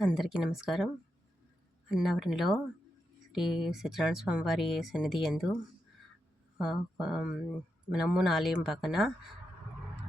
అందరికీ నమస్కారం. అన్నవరంలో శ్రీ సత్యనారాయణ స్వామి వారి సన్నిధి ఎందు నమ్మున ఆలయం పక్కన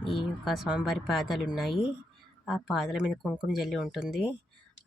ఈ యొక్క స్వామివారి పాదాలు ఉన్నాయి. ఆ పాదాల మీద కుంకుమ జల్లి ఉంటుంది.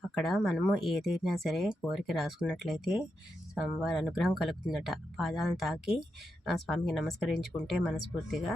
అక్కడ మనము ఏదైనా సరే కోరిక రాసుకున్నట్లయితే స్వామివారి అనుగ్రహం కలుగుతుందట. పాదాలను తాకి ఆ స్వామికి నమస్కరించుకుంటే మనస్ఫూర్తిగా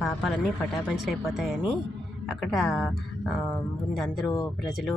పాపాలన్నీ పటాపంచలైపోతాయని అక్కడ ఉంది. అందరూ ప్రజలు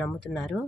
నమ్ముతున్నారు.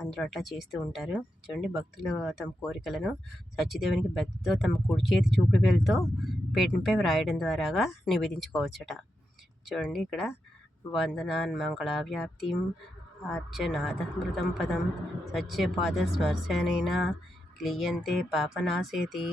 అందరూ అట్లా చేస్తూ ఉంటారు. చూడండి భక్తులు తమ కోరికలను సత్యదేవునికి భక్తితో తమ కుడి చేతి చూపు వేలుతో వ్రాయడం ద్వారాగా నివేదించుకోవచ్చట. చూడండి ఇక్కడ వందనాన్ మంగళ వ్యాప్తి అర్చనాథమృతం పదం సత్యపాద స్మర్శనైన క్లియంతే పాపనాశేతి.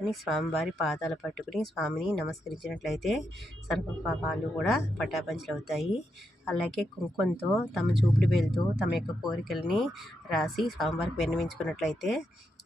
అని స్వామివారి పాదాలు పట్టుకుని స్వామిని నమస్కరించినట్లయితే సర్వ పాపాలు కూడా పటాపంచలు అవుతాయి అలాగే కుంకుమతో తమ చూపుడు వేలుతో తమ యొక్క కోరికల్ని రాసి స్వామివారికి విన్నవించుకున్నట్లయితే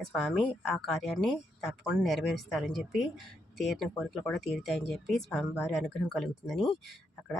స్వామి ఆ కార్యాన్ని తప్పకుండా నెరవేరుస్తారని చెప్పి తీరిన కోరికలు కూడా తీరుతాయని చెప్పి స్వామివారి అనుగ్రహం కలుగుతుందని అక్కడ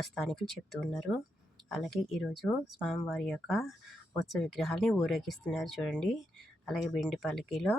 స్థానికులు చెప్తూ ఉన్నారు. అలాగే ఈరోజు స్వామివారి యొక్క ఉత్సవ విగ్రహాన్ని ఊరేగిస్తున్నారు చూడండి. అలాగే వెండి పల్లకీలో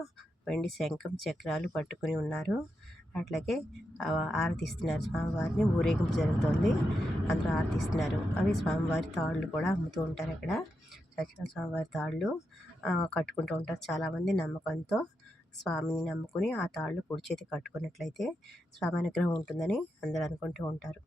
వెండి శంఖం చక్రాలు పట్టుకుని ఉన్నారు. అట్లాగే ఆరతిస్తున్నారు. స్వామివారిని ఊరేగింపు జరుగుతుంది. అందరూ ఆరతిస్తున్నారు. అవి స్వామివారి తాళ్ళు కూడా అమ్ముతూ ఉంటారు అక్కడ. సత్యనారాయణ స్వామివారి తాళ్ళు కట్టుకుంటూ ఉంటారు. చాలామంది నమ్మకంతో స్వామిని నమ్ముకుని ఆ తాళ్ళు కుడి చేతి కట్టుకున్నట్లయితే స్వామి అనుగ్రహం ఉంటుందని అందరూ అనుకుంటూ ఉంటారు.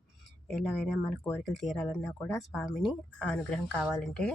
ఎలాగైనా మన కోరికలు తీరాలన్నా కూడా స్వామిని అనుగ్రహం కావాలంటే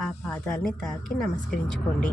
ఆ పాదాలని తాకి నమస్కరించుకోండి.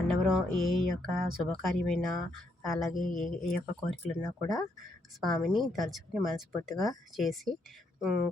అన్నవరం ఏ యొక్క శుభకార్యమైన అలాగే ఏ ఏ యొక్క కోరికలు ఉన్నా కూడా స్వామిని తలుచుకుని మనస్ఫూర్తిగా చేసి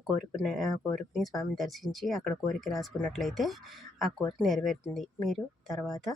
కోరుకున్న కోరుకుని స్వామిని దర్శించి అక్కడ కోరిక రాసుకున్నట్లయితే ఆ కోరిక నెరవేరుతుంది. మీరు తర్వాత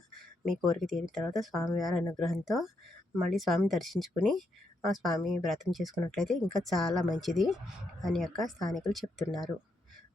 మీ కోరిక తీరిన తర్వాత స్వామివారి అనుగ్రహంతో మళ్ళీ స్వామిని దర్శించుకుని ఆ స్వామి వ్రతం చేసుకున్నట్లయితే ఇంకా చాలా మంచిది అని యొక్క స్థానికులు చెప్తున్నారు.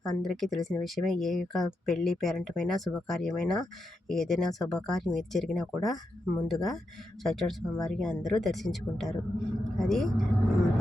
అందరికీ తెలిసిన విషయమే. ఏ యొక్క పెళ్ళి పేరంటమైనా శుభకార్యమైనా ఏదైనా శుభకార్యం ఏది జరిగినా కూడా ముందుగా సత్యనారాయణ స్వామివారికి అందరూ దర్శించుకుంటారు. అది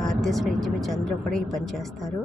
భారతదేశంలో ఇంచుమించు అందరూ కూడా ఈ పని చేస్తారు.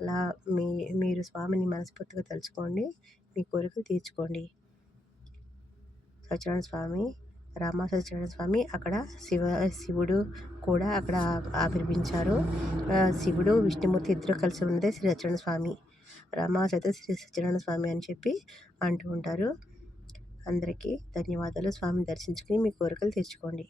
అలా మీ మీరు స్వామిని మనస్ఫూర్తిగా తలుచుకోండి మీ కోరికలు తీర్చుకోండి. సత్యనారాయణ స్వామి రామ సత్యనారాయణ స్వామి అక్కడ శివ శివుడు కూడా అక్కడ ఆవిర్భించారు. శివుడు విష్ణుమూర్తి ఇద్దరు కలిసి ఉన్నదే శ్రీ సత్యనారాయణ స్వామి. రమా సత శ్రీ సత్యనారాయణ స్వామి అని చెప్పి అంటూ ఉంటారు. అందరికీ ధన్యవాదాలు. స్వామిని దర్శించుకుని మీ కోరికలు తీర్చుకోండి.